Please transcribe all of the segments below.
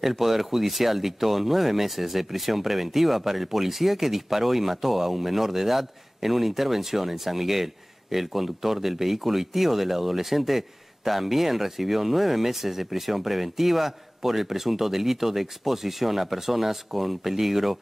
El Poder Judicial dictó nueve meses de prisión preventiva para el policía que disparó y mató a un menor de edad en una intervención en San Miguel. El conductor del vehículo y tío del adolescente también recibió nueve meses de prisión preventiva por el presunto delito de exposición a personas con peligro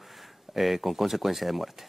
eh, con consecuencia de muerte.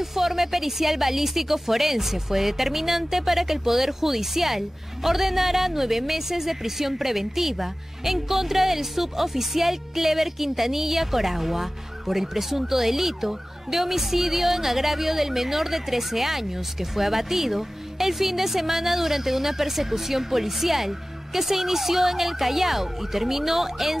Informe pericial balístico forense fue determinante para que el Poder Judicial ordenara nueve meses de prisión preventiva en contra del suboficial Clever Quintanilla Coragua por el presunto delito de homicidio en agravio del menor de 13 años que fue abatido el fin de semana durante una persecución policial que se inició en el Callao y terminó en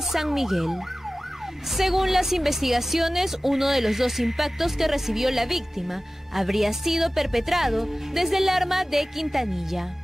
San Miguel. Según las investigaciones, uno de los dos impactos que recibió la víctima habría sido perpetrado desde el arma de Quintanilla.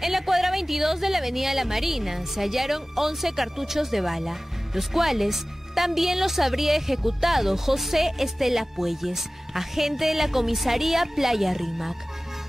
En la cuadra 22 de la avenida La Marina se hallaron 11 cartuchos de bala, los cuales también los habría ejecutado José Estela Puelles, agente de la comisaría Playa Rimac.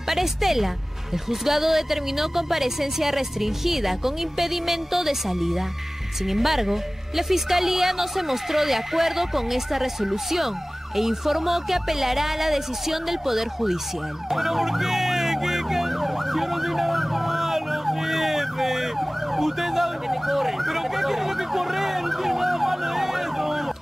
Para Estela, el juzgado determinó comparecencia restringida con impedimento de salida. Sin embargo, la Fiscalía no se mostró de acuerdo con esta resolución e informó que apelará a la decisión del Poder Judicial. ¿Pero por qué? ¿Qué, qué? Yo no soy nada malo, jefe. Usted sabe que me corren. ¿Pero qué quiere que correr? No tiene nada malo eso.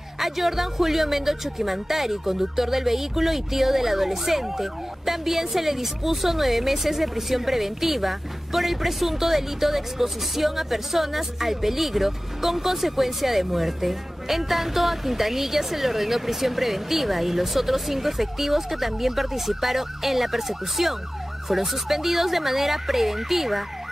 A Jordan Julio Mendo Choquimantari, conductor del vehículo y tío del adolescente, también se le dispuso nueve meses de prisión preventiva por el presunto delito de exposición a personas al peligro con consecuencia de muerte. En tanto, a Quintanilla se le ordenó prisión preventiva y los otros cinco efectivos que también participaron en la persecución fueron suspendidos de manera preventiva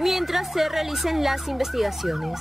mientras se realicen las investigaciones.